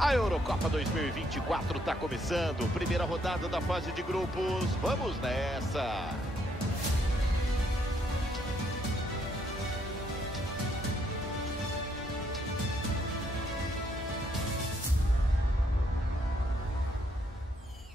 A Eurocopa 2024 está começando. Primeira rodada da fase de grupos. Vamos nessa!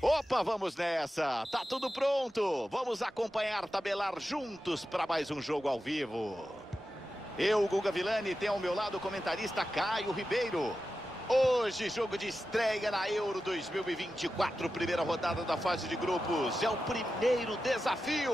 Opa, vamos nessa! Tá tudo pronto! Vamos acompanhar, tabelar juntos para mais um jogo ao vivo. Eu, Guga Villani, tenho ao meu lado o comentarista Caio Ribeiro. Hoje, jogo de estreia na Euro 2024, primeira rodada da fase de grupos. É o primeiro desafio.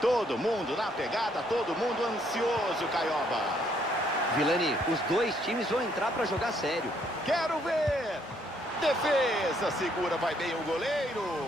Todo mundo na pegada, todo mundo ansioso, Caioba. Vilani, os dois times vão entrar para jogar sério. Quero ver! Defesa, segura, vai bem o goleiro.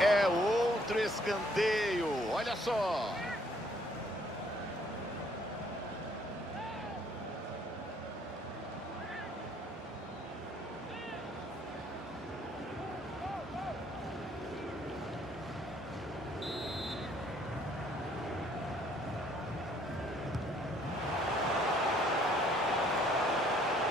É outro escanteio, olha só.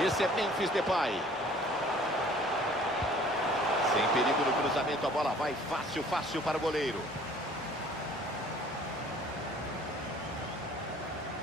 Esse é Memphis Depay. Perigo no cruzamento, a bola vai fácil, fácil para o goleiro.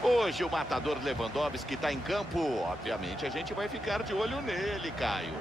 Hoje o matador Lewandowski está em campo. Obviamente a gente vai ficar de olho nele, Caio.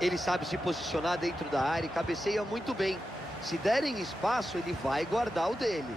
Ele sabe se posicionar dentro da área e cabeceia muito bem. Se derem espaço, ele vai guardar o dele.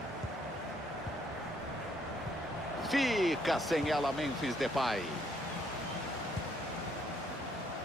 Fica sem ela Memphis Depay.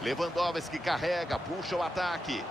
Lewandowski carrega, puxa o ataque.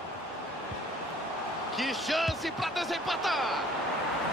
Que chance para desempatar.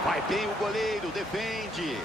Vai bem o goleiro, defende.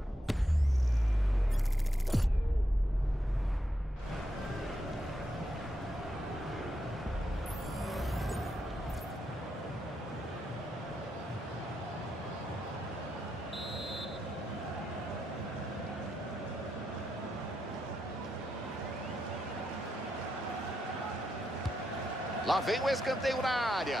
Lá vem o escanteio na área.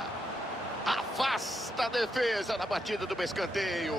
Afasta a defesa na batida do escanteio.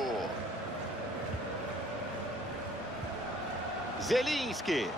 Zelinski.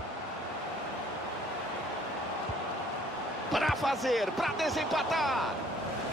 Para fazer, para desempatar.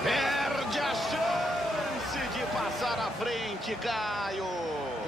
Perde a chance de passar à frente, Caio.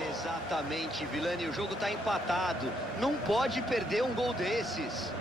Exatamente, Vilani. O jogo está empatado. Não pode perder um gol desses.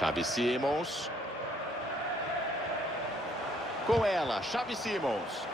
Xavi Simons. Com ela, Xavi Simons.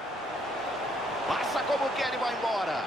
Passa como quer e vai embora.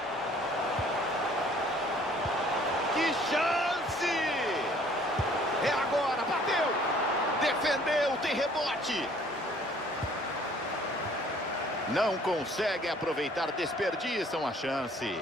Que chance! É agora, bateu! Defendeu, tem rebote. Não conseguem aproveitar, desperdiçam a chance.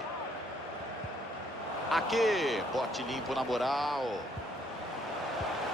Aqui, bote limpo na moral.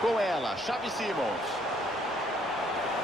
Com ela, Xavi Simons.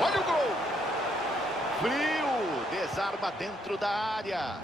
Olha o gol. Frio, desarma dentro da área.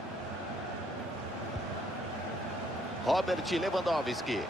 Robert Lewandowski.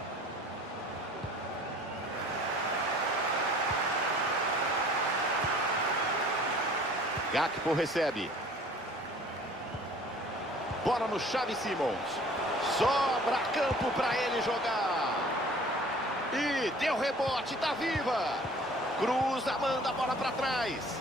Gakpo recebe. Bola no Xavi Simons. Sobra campo para ele jogar. E deu rebote, tá viva. Cruza, manda a bola para trás.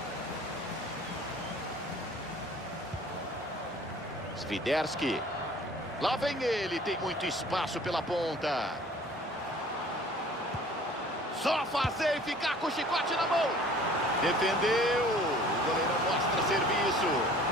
Sviderski. Lá vem ele, tem muito espaço pela ponta. Só fazer e ficar com o chicote na mão. Defendeu. O goleiro mostra serviço.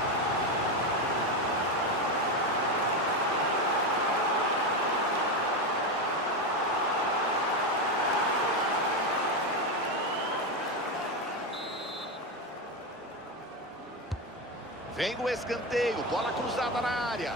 Vem o escanteio, bola cruzada na área.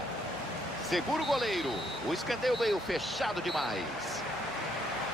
Segura o goleiro. O escanteio veio fechado demais.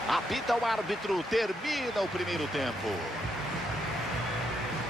Apita o árbitro, termina o primeiro tempo.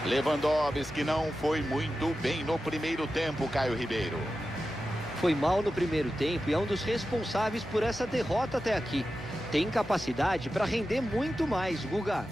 Lewandowski não foi muito bem no primeiro tempo, Caio Ribeiro. Foi mal no primeiro tempo e é um dos responsáveis por essa derrota até aqui. Tem capacidade para render muito mais, Guga.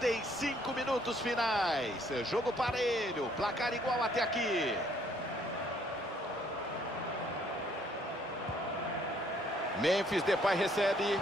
45 minutos finais, jogo parelho, placar igual até aqui. Memphis Depay recebe,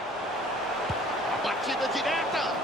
a batida direta,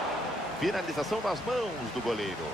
finalização nas mãos do goleiro.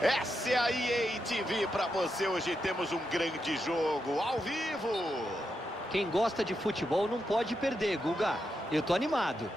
Essa é a EA TV para você, hoje temos um grande jogo ao vivo. Quem gosta de futebol não pode perder, Guga. Eu tô animado.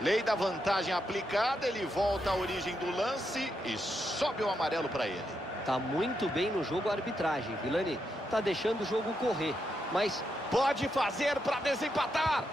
Lei da vantagem aplicada, ele volta à origem do lance e sobe o amarelo para ele. Tá muito bem no jogo a arbitragem, Vilani. Tá deixando o jogo correr, mas... Pode fazer para desempatar.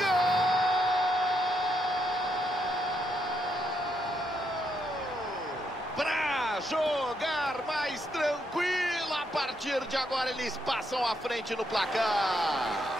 Gol! Para jogar partir de agora eles passam à frente no placar.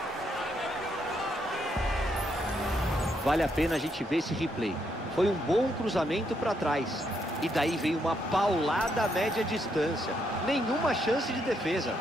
Vale a pena a gente ver esse replay. Foi um bom cruzamento para trás. E daí veio uma paulada a média distância. Nenhuma chance de defesa.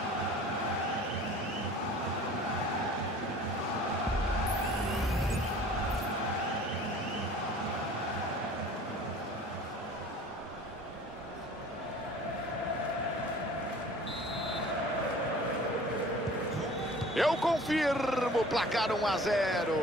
Eu confirmo, placar 1 a 0.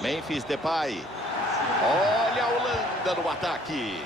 Memphis Depay. Olha a Holanda no ataque.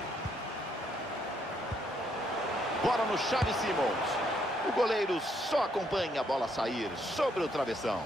Bora no Xavi Simons. O goleiro só acompanha a bola sair sobre o travessão.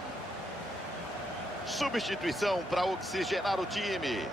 Substituição para oxigenar o time.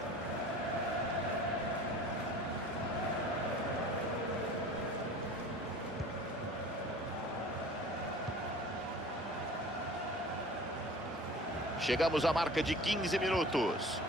Chegamos à marca de 15 minutos.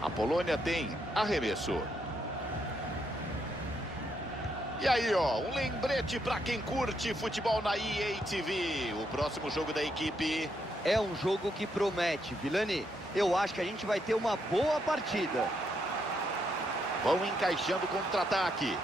A Polônia tem arremesso. E aí, ó, um lembrete para quem curte futebol na EA TV. O próximo jogo da equipe... É um jogo que promete, Vilani. Eu acho que a gente vai ter uma boa partida. Vão encaixando contra-ataque.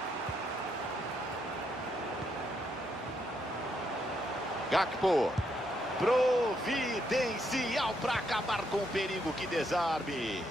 Gakpo. Providencial para acabar com o perigo que desarme.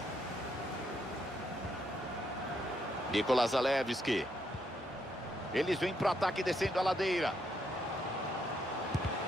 Nicolas Alevski. Eles vêm para o ataque descendo a ladeira.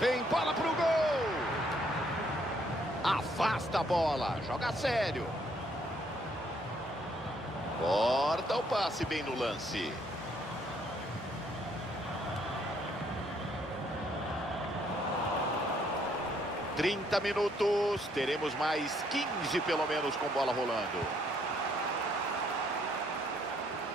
Vem bola para o gol. Afasta a bola. Joga sério. Corta o passe bem no lance. Trinta minutos. Teremos mais 15 pelo menos com bola rolando.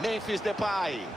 Memphis Depay.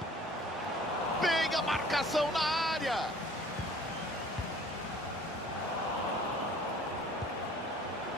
Pega a marcação na área.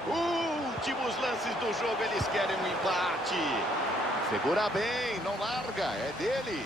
Últimos lances do jogo, eles querem um empate. Segura bem, não larga, é dele.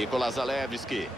Nicolas Alevski.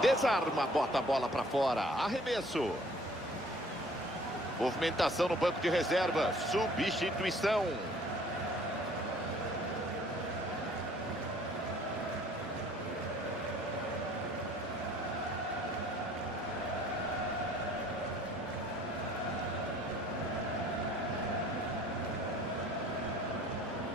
Desarma, bota a bola para fora. Arremesso. Movimentação no banco de reserva. Substituição.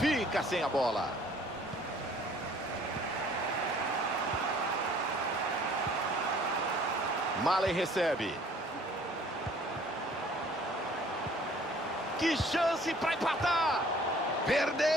Fica sem a bola. Malen recebe. Que chance para empatar! Perdeu!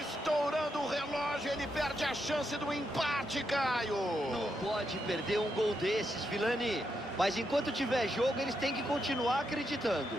Estourando o relógio, ele perde a chance do empate, Caio. Não pode perder um gol desses, Vilani. Mas enquanto tiver jogo, eles têm que continuar acreditando.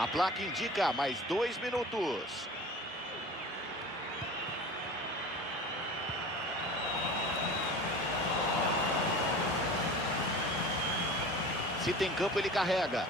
A placa indica mais dois minutos. Se tem campo, ele carrega.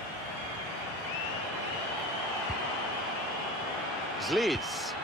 Slitz.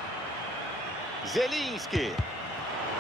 Zelinski.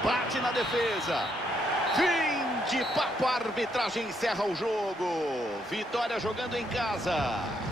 Bate na defesa. Fim de papo. A arbitragem encerra o jogo. Vitória jogando em casa.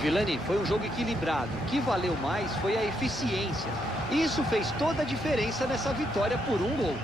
Vilani, foi um jogo equilibrado. O que valeu mais foi a eficiência. Isso fez toda a diferença nessa vitória por um gol.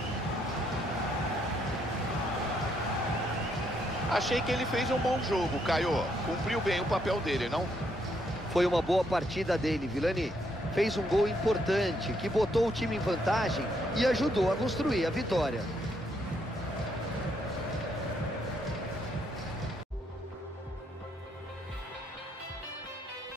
Achei que ele fez um bom jogo, Caio. Cumpriu bem o papel dele, não? Foi uma boa partida dele, Vilani. Fez um gol importante, que botou o time em vantagem e ajudou a construir a vitória.